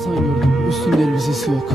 insan gördüm, üstünde elbisesi yok.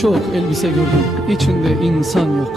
Çok elbise gördüm, içinde insan yok.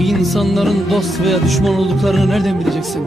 İnsanların dost veya düşman olduklarını nereden bileceksin?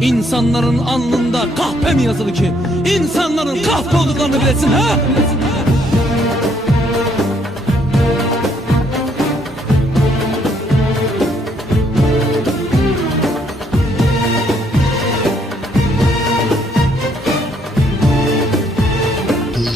İnsanların alnında kahpe mi yazılı ki? İnsanların kahpe olduklarını bilesin ha?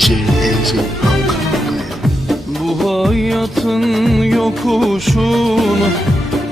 DJ Enzo Hakkı Bu hayatın yokuşunu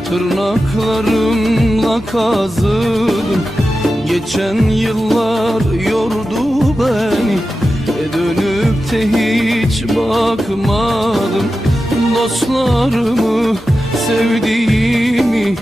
Tırnaklarımla kazıdım. Geçen yıllar yordu beni E dönüp de hiç bakmadım. Dostlarımı, sevdiğimi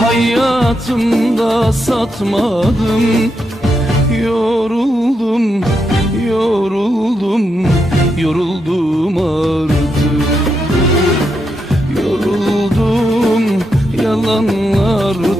Hayatımda satmadım. Yoruldum,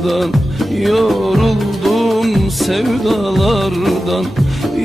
yalanlardan, yoruldum sevdalardan.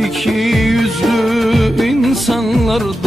İki yüzlü insanlardan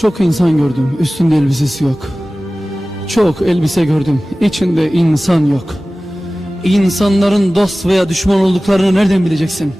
Çok insan gördüm üstünde elbisesi yok Çok elbise gördüm içinde insan yok İnsanların dost veya düşman olduklarını nereden bileceksin?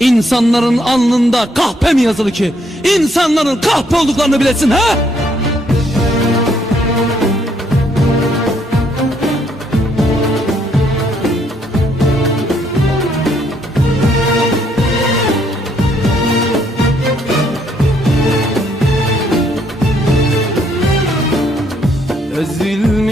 İnsanların alnında kahpe mi yazılı ki? İnsanların kahpe olduklarını bilesin ha?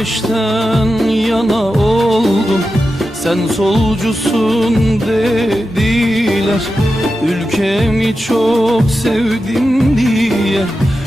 Ezilmişten yana oldum. Sen solcusun dediler. Ülkemi çok sevdim diye.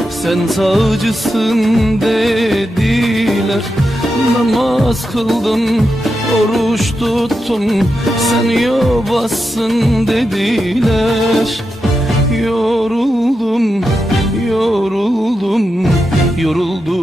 Sen sağcısın dediler. Namaz kıldım Oruç tuttum. Sen yobazsın dediler. Yoruldum, yoruldum, yoruldum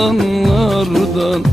yalanlardan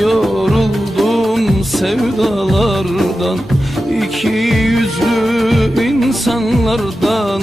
Yoruldum sevdalardan İki yüzlü insanlardan